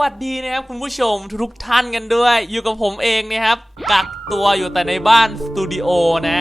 วัสดีนะครับคุณผู้ชมทุกท่านกันด้วย อยู่กับผมเองนะครับ กักตัวอยู่แต่ในบ้านสตูดิโอนะ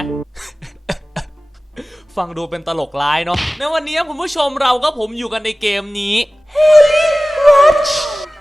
ฟังดูเป็นตลกร้ายเนาะในวันนี้คุณผู้ชมเราก็ผมอยู่กันในเกมนี้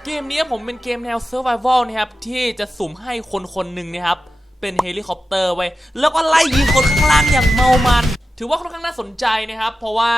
เกมนี้ผมเป็นเกมแนว Survival นะครับ ที่จะสุ่มให้คนคนหนึ่งนะครับ เป็นเฮลิคอปเตอร์ไว้ แล้วก็ไล่ยิงคนข้างล่างอย่างเมามัน ถือว่าค่อนข้างน่าสนใจนะครับ เพราะว่า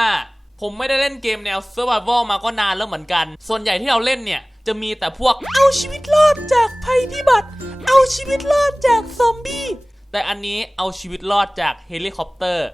ผมไม่ได้เล่นเกมแนว Survival มาก็นานแล้วเหมือนกัน ส่วนใหญ่ที่เราเล่นเนี่ย จะมีแต่พวกเอาชีวิตรอดจากภัยพิบัติ เอาชีวิตรอดจากซอมบี้ แต่อันนี้เอาชีวิตรอดจากเฮลิคอปเตอร์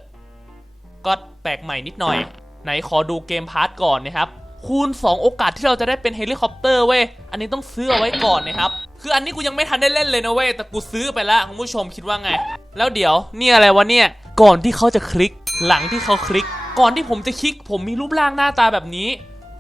ก็แปลกใหม่นิดหน่อย ไหนขอดูเกมพาร์ทก่อนนะครับ คูณ 2 โอกาสที่เราจะได้เป็นเฮลิคอปเตอร์เว้ย อันนี้ต้องซื้อเอาไว้ก่อนนะครับ คืออันนี้กูยังไม่ทันได้เล่นเลยนะเว้ย แต่กูซื้อไปแล้วคุณผู้ชมคิดว่าไง แล้วเดี๋ยวเนี่ยอะไรวะเนี่ย ก่อนที่เขาจะคลิก หลังที่เขาคลิก ก่อนที่ผมจะคลิก ผมมีรูปร่างหน้าตาแบบนี้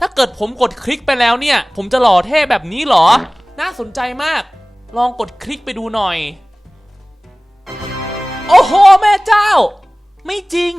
ถ้าเกิดผมกดคลิกไปแล้วเนี่ย ผมจะหล่อเท่แบบนี้เหรอ น่าสนใจมาก ลองกดคลิกไปดูหน่อย โอ้โห แม่เจ้า ไม่จริง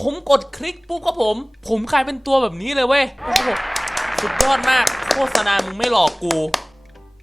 ผมกดคลิกปุ๊บก็ผม ผมกลายเป็นตัวแบบนี้เลยเว้ยโอ้โหสุดยอดมาก โฆษณามึงไม่หลอกกู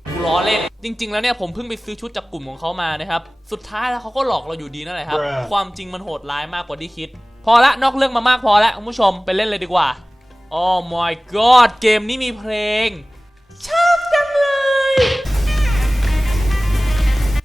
กูล้อเล่น จริง ๆ แล้วเนี่ยผมเพิ่งไปซื้อชุดจากกลุ่มของเขามานะครับ สุดท้ายแล้วเขาก็หลอกเราอยู่ดีนั่นแหละครับ Bruh ความจริงมันโหดร้ายมากกว่าที่คิด พอละนอกเรื่องมามากพอละคุณผู้ชมไปเล่นเลยดีกว่า โอ้ my god เกมนี้มีเพลง ชอบจังเลย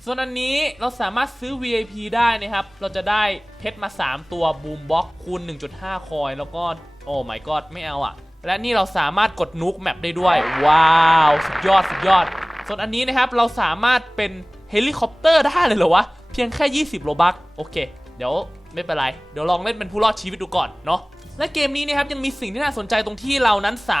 ส่วนอันนี้เราสามารถซื้อ VIP ได้นะครับ เราจะได้เพชรมา 3 ตัวบูมบ็อกคูณ 1.5 คอย แล้วก็ โอ้ my god ไม่เอาอะและนี่เราสามารถกดนุกแมปได้ด้วย ว้าว สุดยอด สุดยอด ส่วนอันนี้นะครับ เราสามารถเป็นเฮลิคอปเตอร์ได้เลยเหรอวะ เพียงแค่ 20 โลบักโอเค เดี๋ยวไม่เป็นไร เดี๋ยวลองเล่นเป็นผู้รอดชีวิตดูก่อนเนาะ และเกมนี้นะครับยังมีสิ่งที่น่าสนใจตรงที่เรานั้นสา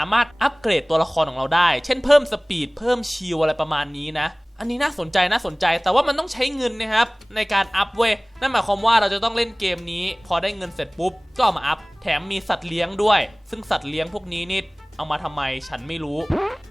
มารถอัปเกรดตัวละครของเราได้ เช่นเพิ่มสปีดเพิ่มชิลอะไรประมาณนี้นะ อันนี้น่าสนใจน่าสนใจ แต่ว่ามันต้องใช้เงินนะครับในการอัพเว้ยนั่นหมายความว่าเราจะต้องเล่นเกมนี้ พอได้เงินเสร็จปุ๊บก็เอามาอัพ แถมมีสัตว์เลี้ยงด้วย ซึ่งสัตว์เลี้ยงพวกนี้นี่เอามาทำไมฉันไม่รู้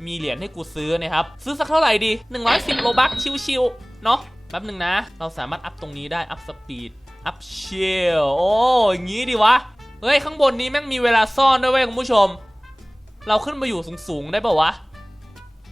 มีเหรียญให้กูซื้อนะครับ ซื้อสักเท่าไหร่ดี 110 โลบัคชิวๆ เนาะแป๊บหนึ่งนะ เราสามารถอัพตรงนี้ได้ อัพสปีด อัพเชลโอ้อย่างงี้ดีวะ เฮ้ยข้างบนนี้แม่งมีเวลาซ่อนด้วยเว้ยคุณผู้ชม เราขึ้นมาอยู่สูงๆได้ป่าวะ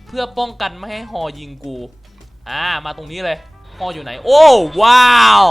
เพื่อป้องกันไม่ให้ฮอยิงกู อ่ามาตรงนี้เลยฮออยู่ไหน โอ้ว้าว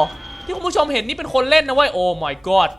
ที่คุณผู้ชมเห็นนี่เป็นคนเล่นนะเว้ยโอ้ my god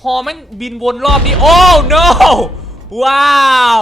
ฮอแม่งบินวนรอบนี้โอ้ no ว้าว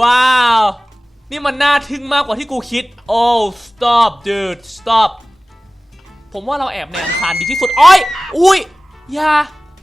ว้าวนี่มันน่าทึ่งมากกว่าที่กูคิด โอ้ stop dude stop ผมว่าเราแอบในอังคารดีที่สุด อ้อย อุ้ย อย่า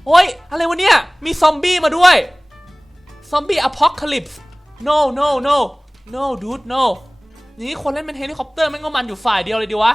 โอ้ย อะไรวะเนี่ย มีซอมบี้มาด้วย ซอมบี้อพอคาลิปส์ no no no no dude no นี่คนเล่นเป็นเฮลิคอปเตอร์แม่งก็มันอยู่ฝ่ายเดียวเลยดีวะ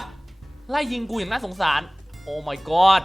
ไล่ยิงกูอย่างน่าสงสาร โอ้ my god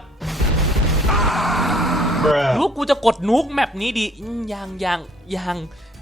หรือ Bruh. ว่ากูจะกดนุกแมปนี้ดีอืมยังยังยัง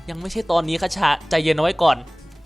ยังไม่ใช่ตอนนี้ค่ะชาใจเย็นเอาไว้ก่อน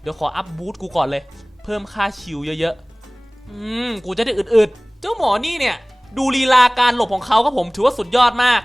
เดี๋ยวขออัพบูทกูก่อนเลย เพิ่มค่าชิวเยอะๆ อืม กูจะได้อึดๆ เจ้าหมอนี่เนี่ย ดูลีลาการหลบของเขาก็ผมถือว่าสุดยอดมาก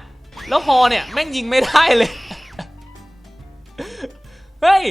แล้วฮอเนี่ยแม่งยิงไม่ได้เลย เฮ้ย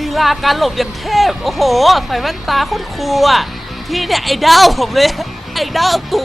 ลีลาการหลบอย่างเทพ โอ้โห ใส่แว่นตาโคตรคูลอะ ที่เนี่ยไอ้ดาวผมเลย ไอ้ดาวตุ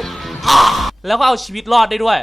แล้วก็เอาชีวิตรอดได้ด้วย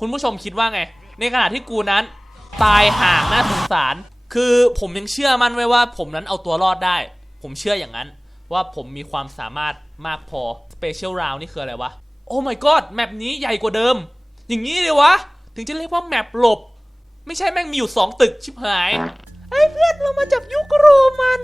คุณผู้ชมคิดว่าไง ในขณะที่กูนั้น ตายห่างน่าสงสาร คือผมยังเชื่อมั่นไว้ว่า ผมนั้นเอาตัวรอดได้ ผมเชื่ออย่างนั้น ว่าผมมีความสามารถมากพอ Special Round นี่คืออะไรวะ โอ้ my god แมปนี้ใหญ่กว่าเดิม อย่างนี้เลยวะ ถึงจะเรียกว่าแมปหลบ ไม่ใช่แม่งมีอยู่2ตึกชิบหายไอ้เพื่อนเรามาจากยุคโรมัน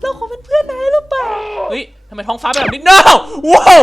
เราขอเป็นเพื่อนนายหรือเปล่า เฮ้ยทำไมท้องฟ้าเป็นแบบนี้ no ว้าว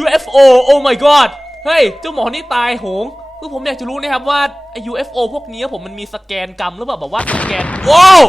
UFO oh my god เฮ้ย เจ้าหมอนี่ตายโหงคือผมอยากจะรู้นะครับว่าไอ้ UFO พวกนี้ผมมันมีสแกนกรรมหรือเปล่าแบบว่าสแกนว้าว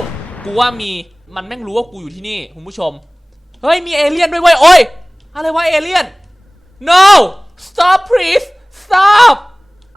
กูว่ามีมันแม่งรู้ว่ากูอยู่ที่นี่คุณผู้ชม เฮ้ยมีเอเลี่ยนด้วยเว้ยโอ้ยอะไรวะเอเลี่ยน no stop please stop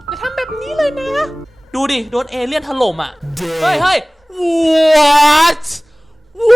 อย่าทำแบบนี้เลยนะ ดูดิ โดนเอเลี่ยนถล่มอะ เฮ้ยเฮ้ย what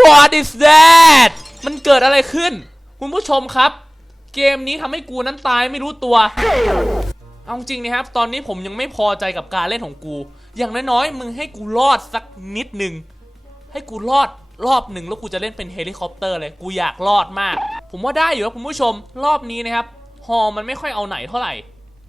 what is that มันเกิดอะไรขึ้น คุณผู้ชมครับ เกมนี้ทำให้กูนั้นตายไม่รู้ตัว เอาจริงนะครับ ตอนนี้ผมยังไม่พอใจกับการเล่นของกู อย่างน้อยๆ มึงให้กูรอดสักนิดหนึ่ง ให้กูรอดรอบหนึ่งแล้วกูจะเล่นเป็นเฮลิคอปเตอร์เลย กูอยากรอดมาก ผมว่าได้อยู่ครับคุณผู้ชม รอบนี้นะครับ ฮอมันไม่ค่อยเอาไหนเท่าไหร่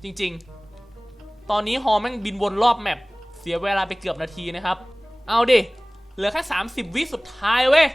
จริง ๆ ตอนนี้ฮอแม่งบินวนรอบแมปเสียเวลาไปเกือบนาทีนะครับ เอาดิ เหลือแค่ 30 วิสุดท้ายเว้ย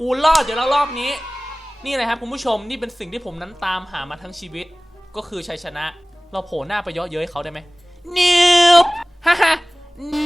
กูรอดเดี๋ยวแล้วรอบนี้ นี่เลยครับคุณผู้ชมนี่เป็นสิ่งที่ผมนั้นตามหามาทั้งชีวิต ก็คือชัยชนะ เราโผล่หน้าไปเยอะเย้ยเขาได้ไหมนิวฮ่าฮ่า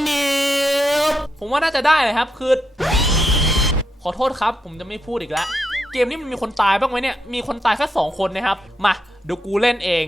นิวผมว่าน่าจะได้เลยครับคือ ขอโทษครับ ผมจะไม่พูดอีกแล้วเกมนี้มันมีคนตายบ้างไหมเนี่ย มีคนตายแค่สองคนนะครับ มา เดี๋ยวกูเล่นเอง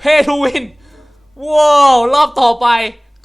เพทูวินว้าวรอบต่อไป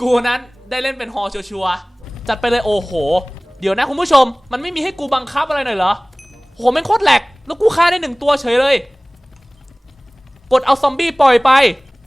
กูนั้นได้เล่นเป็นฮอชัวร์ๆจัดไปเลยโอ้โห เดี๋ยวนะคุณผู้ชม มันไม่มีให้กูบังคับอะไรหน่อยเหรอโหแม่งโคตรแหลก แล้วกูฆ่าได้หนึ่งตัวเฉยเลย กดเอาซอมบี้ปล่อยไป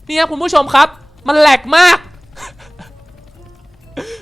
นี่ครับคุณผู้ชมครับ มันแหลกมาก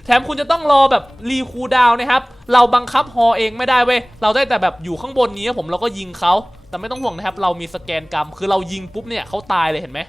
แถมคุณจะต้องรอแบบรีคูดาวนะครับ เราบังคับฮอเองไม่ได้เว้ย เราได้แต่แบบอยู่ข้างบนนี้ครับผมเราก็ยิงเขา แต่ไม่ต้องห่วงนะครับ เรามีสแกนกรรม คือเรายิงปุ๊บเนี่ยเขาตายเลยเห็นไหม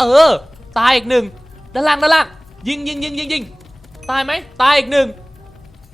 เออ ตายอีกหนึ่ง ด้านล่างด้านล่าง ยิงยิงยิงยิงยิง ตายไหม ตายอีกหนึ่ง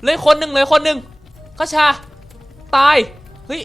เลยคนหนึ่งเลยคนหนึ่งกระชา ตาย เฮ้ย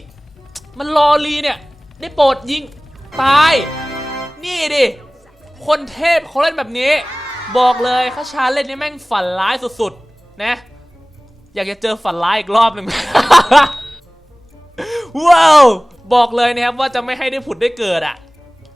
มันรอรีเนี่ย ได้โปรดยิง ตาย นี่ดิ คนเทพเขาเล่นแบบนี้ บอกเลยเขาชาเล่นนี่แม่งฝันร้ายสุดๆ นะ อยากจะเจอฝันร้ายอีกรอบหนึ่งว้าว บอกเลยนะครับว่าจะไม่ให้ได้ผุดได้เกิดอะ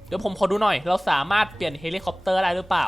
เดี๋ยวผมขอดูหน่อย เราสามารถเปลี่ยนเฮลิคอปเตอร์ได้หรือเปล่า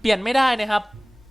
เปลี่ยนไม่ได้นะครับ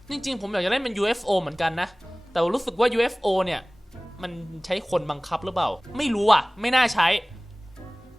จริงๆ ผมอยากจะเล่นเป็น UFO เหมือนกันนะ แต่รู้สึกว่า UFO เนี่ย มันใช้คนบังคับหรือเปล่า ไม่รู้อะ ไม่น่าใช้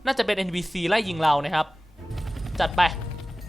น่าจะเป็น NPC ไล่ยิงเรานะครับ จัดไป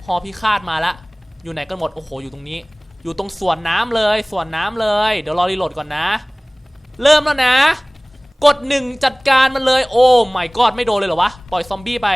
ฮอพิฆาตมาละ อยู่ไหนกันหมด โอ้โห อยู่ตรงนี้ อยู่ตรงสวนน้ำเลยสวนน้ำเลย เดี๋ยวรอรีโหลดก่อนนะ เริ่มแล้วนะ กดหนึ่งจัดการมันเลย โอ้ไม่กอดไม่โดนเลยเหรอวะ ปล่อยซอมบี้ไป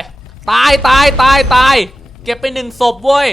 ตายตายตายตาย เก็บไปหนึ่งศพเว้ย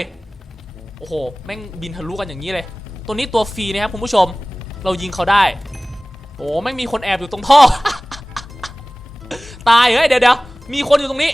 โอ้โห แม่งบินทะลุกันอย่างนี้เลย ตัวนี้ตัวฟรีนะครับคุณผู้ชม เรายิงเขาได้ โอ้ไม่งมีคนแอบอยู่ตรงท่อ ตายเฮ้ยเดี๋ยวเดี๋ยวมีคนอยู่ตรงนี้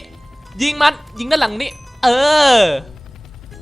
ยิงมัน ยิงด้านหลังนี้ เออ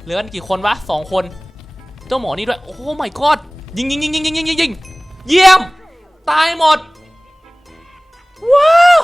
ลือกันกี่คนวะสองคน เจ้าหมอนี่ด้วย โอ้ my god ยิงยิงยิงยิงยิงยิงยิงยิงเยี่ยม ตายหมด ว้าว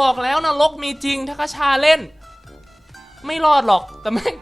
บอกแล้วนรกมีจริงถ้ากชาเล่น ไม่รอดหรอก แต่แม่ง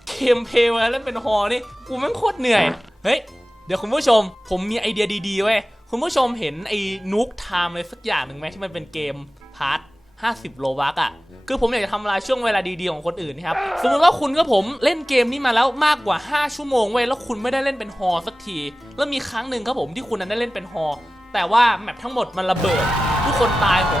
เกมเพลย์มาเล่นเป็นฮอนี่ กูแม่งโคตรเหนื่อย เฮ้ย เดี๋ยวคุณผู้ชม ผมมีไอเดียดีๆเว้ย คุณผู้ชมเห็นไอ้นุกไทม์เลยสักอย่างหนึ่งไหมที่มันเป็นเกมพาร์ท 50 โลบักอะ คือผมอยากจะทำลายช่วงเวลาดีๆของคนอื่นนะครับ สมมติว่าคุณกับผมเล่นเกมนี้มาแล้วมากกว่า 5 ชั่วโมงเว้ย แล้วคุณไม่ได้เล่นเป็นฮอสักที แล้วมีครั้งหนึ่งครับผมที่คุณนั้นได้เล่นเป็นฮอ แต่ว่าแมปทั้งหมดมันระเบิด ทุกคนตายหัว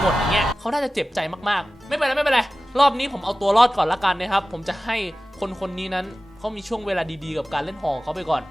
หมดอย่างเงี้ยเขาน่าจะเจ็บใจมากๆ ไม่เป็นไรไม่เป็นไร รอบนี้ผมเอาตัวรอดก่อนละกันนะครับ ผมจะให้คนคนนี้นั้นเขามีช่วงเวลาดีๆ กับการเล่นฮอเขาไปก่อน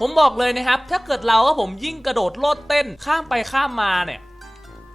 ผมบอกเลยนะครับ ถ้าเกิดเราก็ผมยิ่งกระโดดโลดเต้นข้ามไปข้ามมาเนี่ย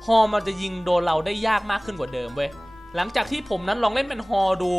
ฮอมันจะยิงโดนเราได้ยากมากขึ้นกว่าเดิมเว้ยหลังจากที่ผมนั้นลองเล่นเป็นฮอดู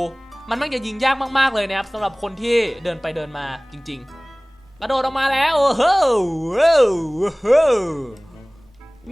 มันมักจะยิงยากมากๆเลยนะครับสำหรับคนที่เดินไปเดินมาจริง ๆ กระโดดออกมาแล้วโอ้โห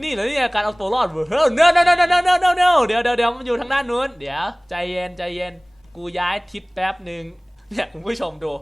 นี่เหรอเนี่ยการเอาตัวรอดเฮ้ยเนเนเเนเนเเนเดี๋ยวเดี๋ยวเดี๋ยวมันอยู่ทางด้านนู้นเดี๋ยวใจเย็นใจเย็นกูย้ายทิศแป๊บหนึ่งเนี่ยคุณผู้ชมดู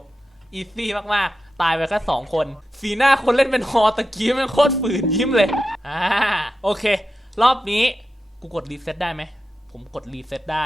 อีซี่มากๆ ตายไปแค่สองคน สีหน้าคนเล่นเป็นฮอตะกี้มันโคตรฝืนยิ้มเลยอ่าโอเค รอบนี้กูกดรีเซ็ตได้ไหม ผมกดรีเซ็ตได้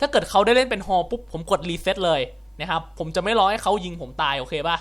ถ้าเกิดเขาได้เล่นเป็นฮอปุ๊บ ผมกดรีเซ็ตเลยนะครับ ผมจะไม่รอให้เขายิงผมตาย โอเคป่ะ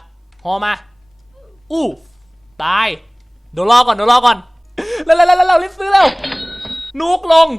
ฮอมา อู้ตาย เดี๋ยวรอก่อน เดี๋ยวรอก่อนเร็วเร็วเร็วเร็วรีบซื้อเร็ว นุกลง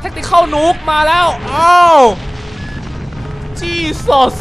แท็กติเข้านุกมาแล้ว อ้าวจีสส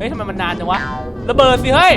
เฮ้ยทำไมมันนานจังวะ ระเบิดสิเฮ้ย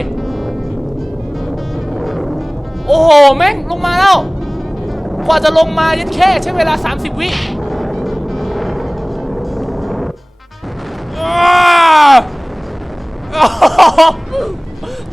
โอ้โห แม่งลงมาแล้ว กว่าจะลงมายัดแค่ใช้เวลา 30 วิ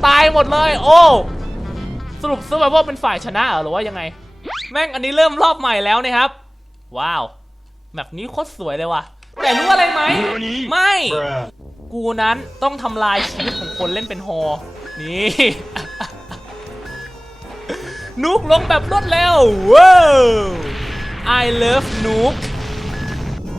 ตายหมดเลย โอ้สรุปซื้อไปว่าเป็นฝ่ายชนะเหรอหรือว่ายังไง แม่งอันนี้เริ่มรอบใหม่แล้วนะครับ ว้าว แบบนี้โคตรสวยเลยว่ะ แต่รู้อะไรไหม ไม่ กูนั้นต้องทำลายชีวิตของคนเล่นเป็นฮอ นี่ นุกลงแบบรวดเร็วว้าว I love นุก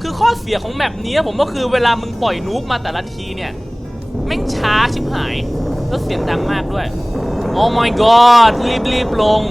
คือข้อเสียของแมปนี้ผมก็คือเวลามึงปล่อยนุกมาแต่ละทีเนี่ยแม่งช้าชิบหาย แล้วเสียงดังมากด้วย Oh my god รีบรีบลง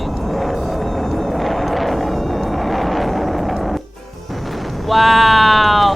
ว้าว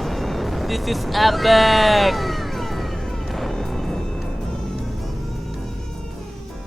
this is epic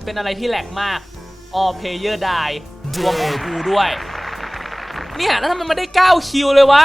เป็นอะไรที่แหลกมาก all player die รวมของกูด้วย เนี่ย แล้วทำไมมันได้ 9 คิวเลยวะ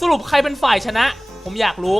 สรุปใครเป็นฝ่ายชนะ ผมอยากรู้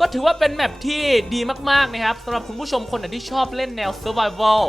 ก็ถือว่าเป็นแมปที่ดีมาก ๆ นะครับสำหรับคุณผู้ชมคนไหนที่ชอบเล่นแนว survival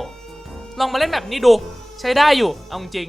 ลองมาเล่นแบบนี้ดู ใช้ได้อยู่ เอาจริง